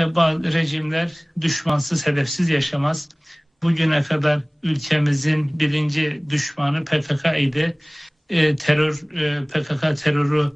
e, bazı rejimler düşmansız, hedefsiz yaşamaz. Bugüne kadar ülkemizin birinci düşmanı PKK idi. E, terör e, PKK terörü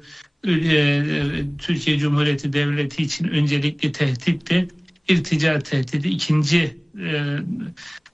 e, Türkiye Cumhuriyeti Devleti için öncelikli tehditti. İrtica tehdidi ikinci e,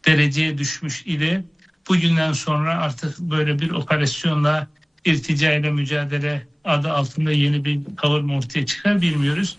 dereceye düşmüş idi. Bugünden sonra artık böyle bir operasyonla irtica ile mücadele adı altında yeni bir tavır mı ortaya çıkar bilmiyoruz.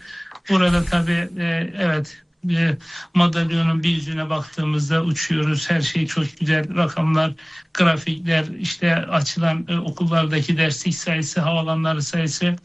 Burada tabii e, evet e, madalyonun bir yüzüne baktığımızda uçuyoruz. Her şey çok güzel. Rakamlar, grafikler, işte açılan e, okullardaki derslik sayısı, havalanları sayısı,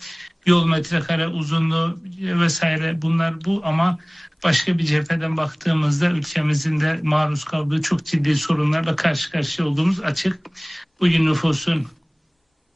yol metrekare uzunluğu vesaire bunlar bu ama başka bir cepheden baktığımızda ülkemizin de maruz kaldığı çok ciddi sorunlarla karşı karşıya olduğumuz açık. Bugün nüfusun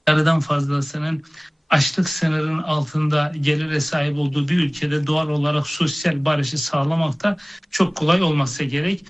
yarıdan fazlasının açlık sınırının altında gelire sahip olduğu bir ülkede doğal olarak sosyal barışı sağlamakta çok kolay olması gerek.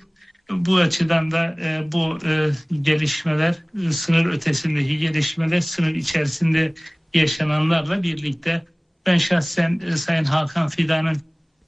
Bu açıdan da e, bu e, gelişmeler, e, sınır ötesindeki gelişmeler, sınır içerisinde yaşananlarla birlikte ben şahsen e, Sayın Hakan Fidan'ın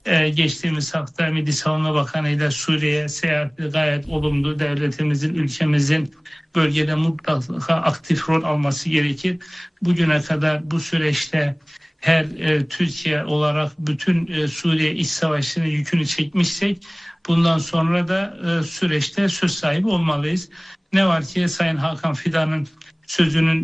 e, geçtiğimiz hafta Milli Savunma Bakanı ile Suriye'ye seyahati gayet olumlu. Devletimizin, ülkemizin bölgede mutlaka aktif rol alması gerekir. Bugüne kadar bu süreçte her e, Türkiye olarak bütün e, Suriye iç savaşının yükünü çekmişsek bundan sonra da e, süreçte söz sahibi olmalıyız. Ne var ki Sayın Hakan Fidan'ın sözünün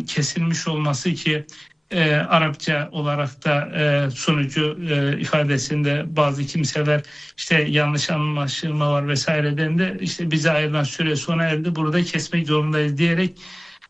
kesilmiş olması ki e, Arapça olarak da e, sunucu e, ifadesinde bazı kimseler işte yanlış anlaşılma var vesaireden de işte bize ayrılan süre sona erdi burada kesmek zorundayız diyerek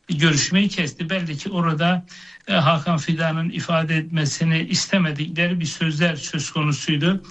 görüşmeyi kesti. Belli ki orada e, Hakan Fidan'ın ifade etmesini istemedikleri bir sözler söz konusuydu.